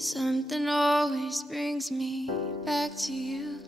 Something always brings me back to you.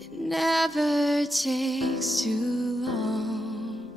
It never takes too long.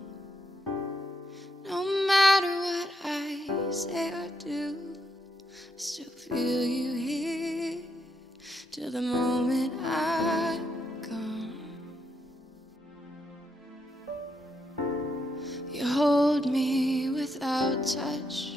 No matter what I say or do, I still feel you here till the moment I'm gone. You hold me without touch.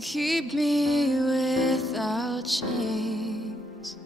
Keep me without chains.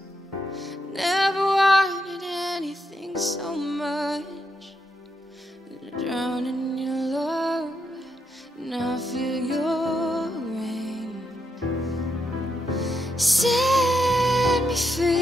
Never wanted anything so much than to drown in your love, and I feel your rain. Set me free,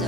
so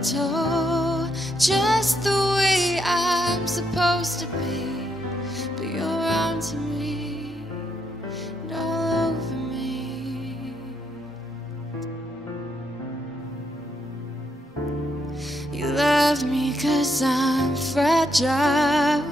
tall, just the way I'm supposed to be. But you're onto me, and all over me. You love me cause I'm fragile.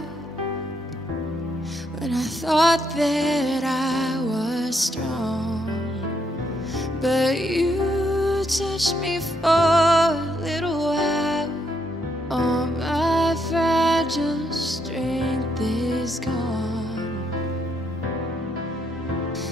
When I thought that I was strong, but you touched me a little while. All my fragile strength is gone.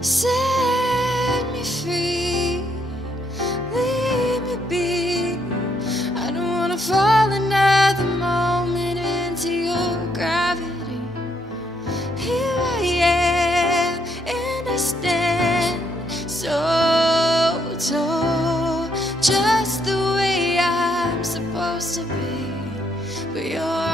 Set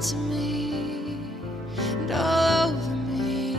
you're me, and all over me.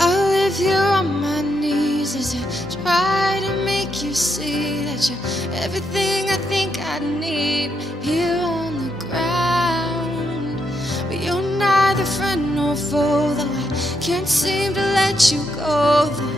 I'll live here on my knees as I try to make you see that you're everything I think I need here on the ground. But you're neither friend nor foe, though I can't seem to let you go.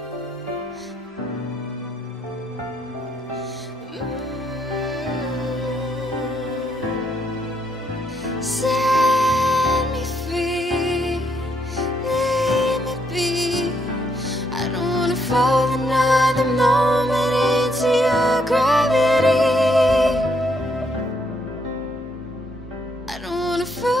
Wanna fall.